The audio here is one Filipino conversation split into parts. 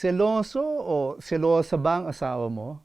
Seloso o selosa ba ang asawa mo?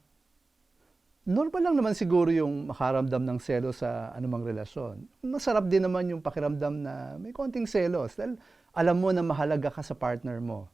Normal lang naman siguro yung makaramdam ng selo sa anumang relasyon. Masarap din naman yung pakiramdam na may konting selos dahil alam mo na mahalaga ka sa partner mo.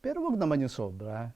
Pero wag naman yung sobra.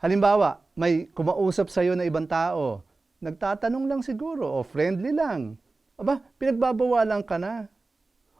Halimbawa, may kumausap sa'yo na ibang tao. Nagtatanong lang siguro o friendly lang. Aba, pinagbabawalan ka na.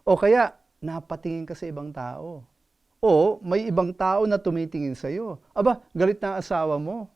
O kaya, napatingin ka sa ibang tao. O may ibang tao na tumitingin sa'yo. Aba, galit na asawa mo.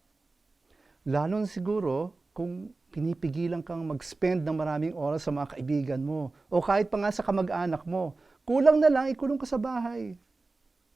Lalo siguro kung pinipigilan kang mag-spend ng maraming oras sa mga kaibigan mo o kahit pa nga sa kamag-anak mo. Kulang na lang, ikulong ka sa bahay.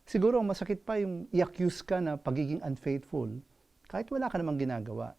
Siguro masakit pa yung i-accuse ka na pagiging unfaithful kahit wala ka namang ginagawa.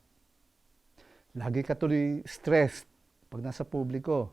Lagi ka tuloy stressed pag nasa publiko.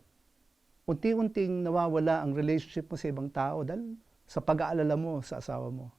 Unti-unting nawawala ang relationship mo sa ibang tao dahil sa pag-aalala mo sa asawa mo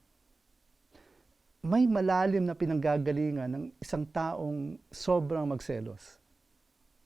may malalim na pinanggagalingan ng isang taong sobrang magselos.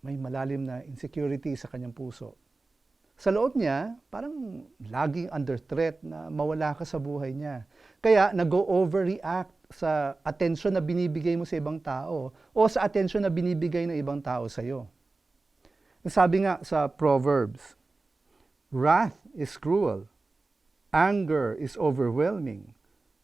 May malalim na insecurity sa kanyang puso. Sa loob niya, parang laging under threat na mawala ka sa buhay niya. Kaya nag-overreact sa attention na binibigay mo sa ibang tao o sa attention na binibigay ng ibang tao sa iyo. Sabi nga sa Proverbs, Wrath is cruel, anger is overwhelming,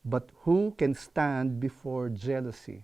But who can stand before jealousy?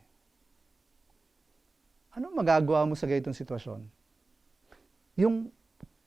Ano magagawa mo sa ganitong sitwasyon? Yung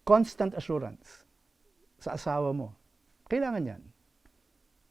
constant assurance sa asawa mo. Kailangan yan.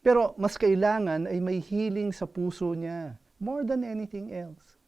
Pero mas kailangan ay may healing sa puso niya more than anything else.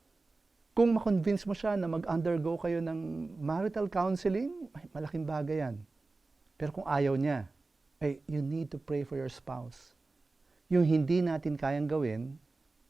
Kung makonvince mo siya na mag-undergo kayo ng marital counseling, malaking bagay yan. Pero kung ayaw niya, ay, you need to pray for your spouse yung hindi natin kayang gawin,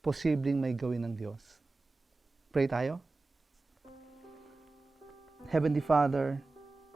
posibleng may gawin ng Diyos. Pray tayo. Heavenly Father,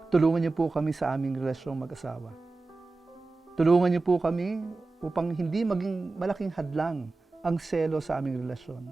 tulungan niyo po kami sa aming relasyong mag-asawa. Tulungan niyo po kami upang hindi maging malaking hadlang ang selo sa aming relasyon.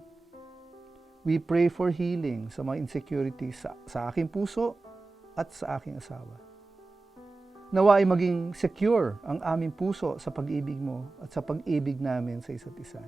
We pray for healing sa mga insecurities sa, sa aking puso at sa aking asawa. Nawa ay maging secure ang aming puso sa pag-ibig mo at sa pag-ibig namin sa isa't isa.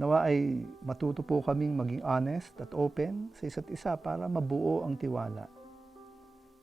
Nawa ay matuto po kaming maging honest at open sa isa't isa para mabuo ang tiwala.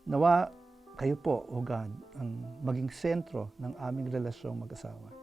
Nawa kayo po, O God, ang maging sentro ng aming relasyong mag-asawa.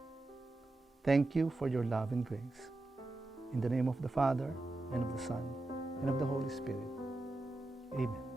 Thank you for your love and grace. In the name of the Father, and of the Son, and of the Holy Spirit. Amen.